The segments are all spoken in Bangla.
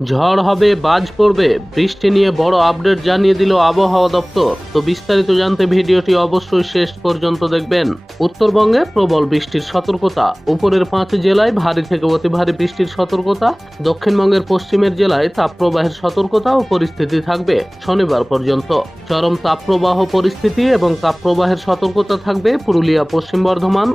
ঝড় হবে, বাজ পড়বে, বৃষ্টি নিয়ে বড় আপডেট জানিয়ে দিল আবহাওয়া দপ্তর। তো বিস্তারিত জানতে ভিডিওটি অবশ্যই শেষ পর্যন্ত দেখবেন। উত্তরবঙ্গে প্রবল বৃষ্টির সতর্কতা। উপরের পাঁচ জেলায় ভারী থেকে অতি ভারী বৃষ্টির সতর্কতা। দক্ষিণবঙ্গের পশ্চিমের জেলায় তাপপ্রবাহের সতর্কতা ও পরিস্থিতি থাকবে শনিবার পর্যন্ত। চরম তাপপ্রবাহ পরিস্থিতি এবং তাপপ্রবাহের সতর্কতা থাকবে পুরুলিয়া, পশ্চিম বর্ধমান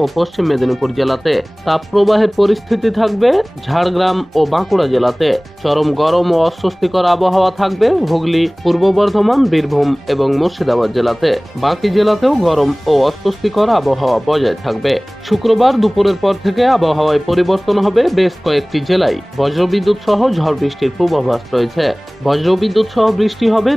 ও পশ্চিম মেদিনীপুর জেলাতে। তাপপ্রবাহের পরিস্থিতি থাকবে ঝাড়গ্রাম ও বাঁকুড়া জেলাতে। চরম গরম ও অস্বস্তিকর আবহাওয়া থাকবে হুগলি, পূর্ব বর্ধমান, বীরভূম এবং মুর্শিদাবাদ জেলাতে। বাকি জেলাতেও গরম ও অস্বস্তিকর আবহাওয়া বজায় থাকবে। শুক্রবার দুপুরের পর থেকে আবহাওয়ায় পরিবর্তন হবে বেশ কয়েকটি জেলায়। বজ্রবিদ্যুৎ সহ ঝড় বৃষ্টির পূর্বাভাস রয়েছে। বজ্রবিদ্যুৎ সহ বৃষ্টি হবে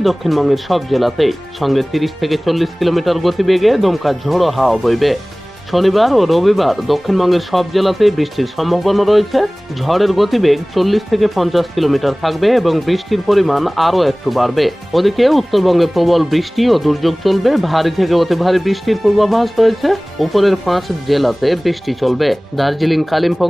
দক্ষিণবঙ্গের সব জেলাতেই। সঙ্গে তিরিশ থেকে চল্লিশ কিলোমিটার গতিবেগে দমকা ঝোড়ো হাওয়া বইবে। শনিবার ও রবিবার দক্ষিণবঙ্গের সব জেলাতেই বৃষ্টির সম্ভাবনা রয়েছে। ঝড়ের গতিবেগ চল্লিশ থেকে পঞ্চাশ কিলোমিটার থাকবে এবং বৃষ্টির পরিমাণ আরও একটু বাড়বে। ওদিকে উত্তরবঙ্গে প্রবল বৃষ্টি ও দুর্যোগ চলবে। ভারী থেকে অতি ভারী বৃষ্টির পূর্বাভাস রয়েছে। উপরের পাঁচ জেলাতে বৃষ্টি চলবে। দার্জিলিং, কালিম্পং,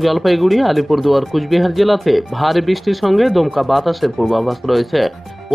জলপাইগুড়ি, আলিপুরদুয়ার, কুচবিহার জেলাতে ভারী বৃষ্টির সঙ্গে দমকা বাতাসের পূর্বাভাস রয়েছে।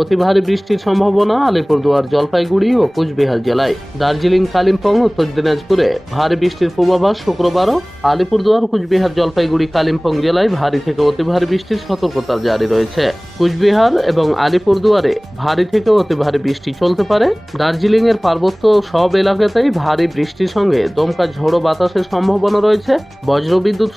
অতি ভারী বৃষ্টির সম্ভাবনা, আলিপুরদুয়ার, জলপাইগুড়ি ও কুচবিহার জেলায়। দার্জিলিং, কালিম্পং উত্তর দিনাজপুরে ভারী বৃষ্টির পূর্বাভাস শুক্রবারও। আলিপুরদুয়ার, কুচবিহার, জলপাইগুড়ি, কালিম্পং জেলায় ভারী থেকে অতি ভারী বৃষ্টির সতর্কতা জারি রয়েছে। কুচবিহার এবং আলিপুরদুয়ারে ভারী থেকে অতি ভারী বৃষ্টি চলতে পারে। দার্জিলিং এর পার্বত্য সব এলাকাতেই ভারী বৃষ্টির সঙ্গে দমকা ঝোড়ো বাতাসের সম্ভাবনা রয়েছে। বজ্রবিদ্যুৎ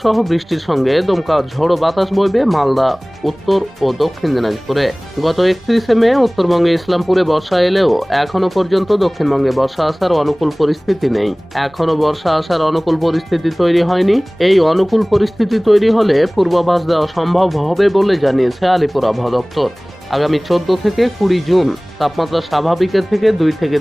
সহ বৃষ্টির সঙ্গে দমকা ঝোড়ো বাতাস বইবে মালদা, উত্তর ও দক্ষিণ দিনাজপুরে। গত একত্রিশে মে উত্তরবঙ্গে ইসলামপুরে বর্ষা এলেও এখনও পর্যন্ত দক্ষিণবঙ্গে বর্ষা আসার অনুকূল পরিস্থিতি নেই। এখনও বর্ষা আসার অনুকূল পরিস্থিতি তৈরি হয়নি। এই অনুকূল পরিস্থিতি তৈরি হলে পূর্বাভাস দেওয়া সম্ভব হবে বলে জানিয়েছে আলিপুর আবহাওয়া দপ্তর। আগামী চোদ্দ থেকে কুড়ি জুন তাপমাত্রা স্বাভাবিকের থেকে দুই থেকে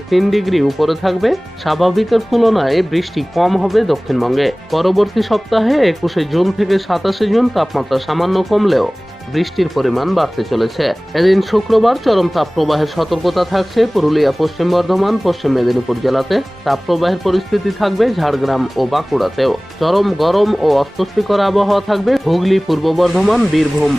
তিন ডিগ্রি উপরে থাকবে। স্বাভাবিকের তুলনায় বৃষ্টি কম হবে দক্ষিণবঙ্গে। পরবর্তী সপ্তাহে একুশে জুন থেকে সাতাশে জুন তাপমাত্রা সামান্য কমলেও বৃষ্টির পরিমাণ বাড়তে চলেছে। এদিন শুক্রবার চরম তাপপ্রবাহের সতর্কতা থাকছে। পুরুলিয়া, পশ্চিম বর্ধমান, পশ্চিম মেদিনীপুর জেলাতে তাপপ্রবাহের পরিস্থিতি থাকবে ঝাড়গ্রাম ও বাঁকুড়াতেও। চরম গরম ও অস্বস্তিকর আবহাওয়া থাকবে হুগলি, পূর্ব বর্ধমান, বীরভূম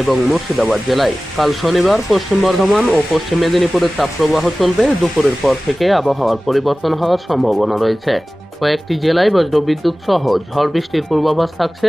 এবং মুর্শিদাবাদ জেলায়। কাল শনিবার পশ্চিম বর্ধমান ও পশ্চিম মেদিনীপুরের তাপপ্রবাহ চলবে। দুপুরের পর থেকে আবহাওয়ার পরিবর্তন হওয়ার সম্ভাবনা রয়েছে। কয়েকটি জেলায় বজ্রবিদ্যুৎ সহ ঝড় বৃষ্টির পূর্বাভাস থাকছে।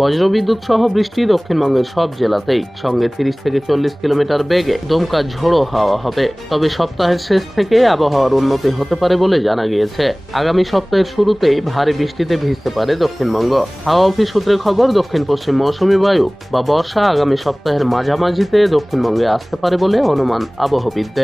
বজ্রবিদ্যুৎ সহ বৃষ্টি দক্ষিণবঙ্গের সব জেলাতেই। সঙ্গে তিরিশ থেকে চল্লিশ কিলোমিটার বেগে দমকা ঝোড়ো হাওয়া হবে। তবে সপ্তাহের শেষ থেকে আবহাওয়ার উন্নতি হতে পারে বলে জানা গিয়েছে। আগামী সপ্তাহের শুরুতেই ভারী বৃষ্টিতে ভিজতে পারে দক্ষিণবঙ্গ। হাওয়া অফিস সূত্রে খবর দক্ষিণ পশ্চিম মৌসুমী বায়ু বা বর্ষা আগামী সপ্তাহের মাঝামাঝিতে দক্ষিণবঙ্গে আসতে পারে বলে অনুমান আবহবিদদের।